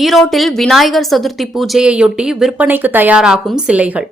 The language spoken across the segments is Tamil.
ஈரோட்டில் விநாயகர் சதுர்த்தி பூஜையையொட்டி விற்பனைக்கு தயாராகும் சிலைகள்.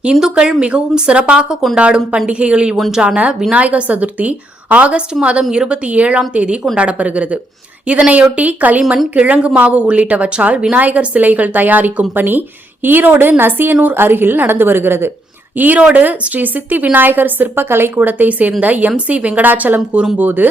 இந்துக்கள் மிகவும் சிறப்பாக கொண்டாடும் பண்டிகைகளில் ஒன்றான விநாயகர் சதுர்த்தி ஆகஸ்ட் மாதம் இருபத்தி ஏழாம் தேதி கொண்டாடப்படுகிறது. இதனையொட்டி களிமண் கிழங்கு மாவு உள்ளிட்டவற்றால் விநாயகர் சிலைகள் தயாரிக்கும் பணி ஈரோடு நசியனூர் அருகில் நடந்து வருகிறது. ஈரோடு ஸ்ரீ சித்தி விநாயகர் சிற்ப கலைக்கூடத்தை சேர்ந்த எம் சி வெங்கடாச்சலம் கூறும்போது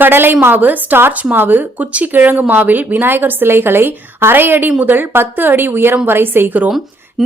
கடலை மாவு ஸ்டார்ச் மாவு குச்சி கிழங்கு மாவில் விநாயகர் சிலைகளை அரை அடி முதல் பத்து அடி உயரம் வரை செய்கிறோம்.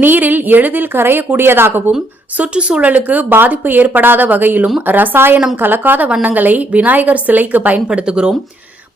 நீரில் எளிதில் கரையக்கூடியதாகவும் சுற்றுச்சூழலுக்கு பாதிப்பு ஏற்படாத வகையிலும் ரசாயனம் கலக்காத வண்ணங்களை விநாயகர் சிலைக்கு பயன்படுத்துகிறோம்.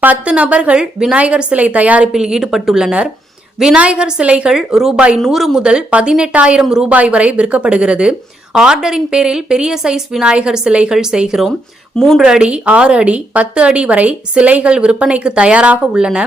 பத்து நபர்கள் விநாயகர் சிலை தயாரிப்பில் ஈடுபட்டுள்ளனர். விநாயகர் சிலைகள் ரூபாய் நூறு முதல் பதினெட்டாயிரம் ரூபாய் வரை விற்கப்படுகிறது. ஆர்டரின் பேரில் பெரிய சைஸ் விநாயகர் சிலைகள் செய்கிறோம். மூன்று அடி ஆறு அடி பத்து அடி வரை சிலைகள் விற்பனைக்கு தயாராக உள்ளன.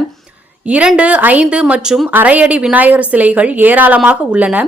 இரண்டு ஐந்து மற்றும் அரை அடி விநாயகர் சிலைகள் ஏராளமாக உள்ளன.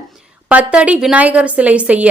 பத்தடி விநாயகர் சிலை செய்ய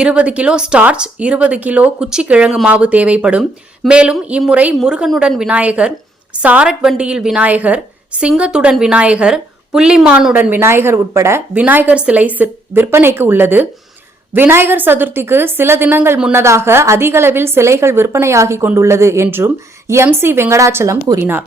இருபது கிலோ ஸ்டார்ச் இருபது கிலோ குச்சி கிழங்கு மாவு தேவைப்படும். மேலும் இம்முறை முருகனுடன் விநாயகர் சாரட் வண்டியில் விநாயகர் சிங்கத்துடன் விநாயகர் புள்ளிமானுடன் விநாயகர் உட்பட விநாயகர் சிலை விற்பனைக்கு உள்ளது. விநாயகர் சதுர்த்திக்கு சில தினங்கள் முன்னதாக அதிகளவில் சிலைகள் விற்பனையாகி கொண்டுள்ளது என்றும் எம் சி வெங்கடாச்சலம் கூறினார்.